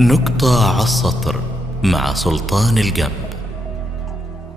نقطة على السطر مع سلطان القمب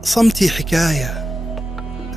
صمتي حكاية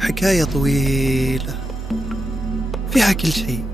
حكاية طويلة فيها كل شيء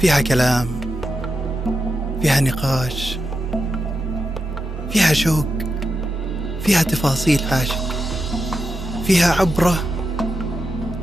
فيها كلام فيها نقاش فيها شوق فيها تفاصيل عاشق فيها عبرة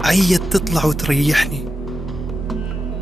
عيت تطلع وتريحني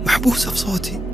محبوسة في صوتي.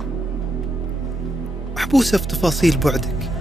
محبوسة في تفاصيل بعدك.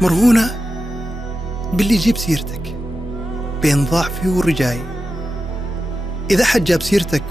مرهونة باللي يجيب سيرتك. بين ضعفي ورجاي. إذا حد جاب سيرتك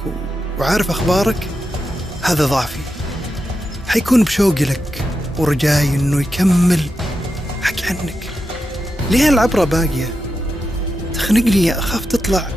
وعارف أخبارك هذا ضعفي. حيكون بشوقي لك ورجاي إنه يكمل حكي عنك. ليه العبرة باقية تخنقني أخاف تطلع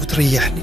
وتريحني.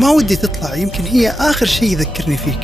ما ودي تطلع يمكن هي آخر شيء يذكرني فيك.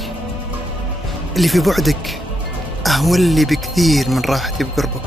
اللي في بعدك أهون لي بكثير من راحتي بقربك.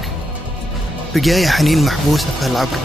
بقايا حنين محبوسة في هالعبرة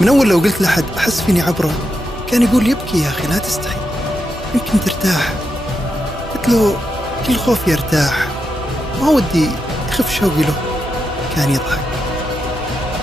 من أول لو قلت لحد أحس فيني عبرة كان يقول يبكي يا أخي لا تستحي. يمكن ترتاح. قلت له كل خوف يرتاح. ما ودي يخف شوقي له. كان يضحك.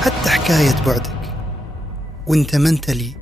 حتى حكاية بعدك. وانت منت لي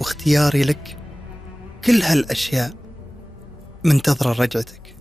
واختياري لك. كل هالأشياء منتظرة رجعتك.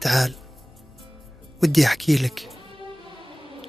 تعال ودي أحكي لك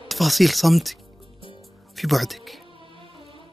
تفاصيل صمتك في بعدك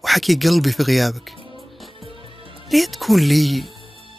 وحكي قلبي في غيابك. ليه تكون لي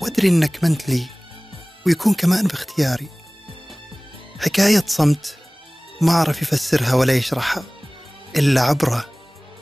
وأدري إنك منت لي ويكون كمان باختياري. حكاية صمت ما أعرف يفسرها ولا يشرحها إلا عبرة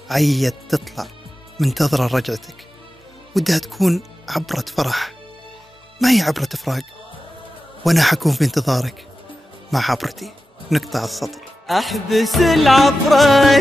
عيت تطلع منتظرة رجعتك. ودها تكون عبرة فرح. ما هي عبرة فراق وأنا حكون في انتظارك مع عبرتي. نقطة على السطر. أحبس العبرة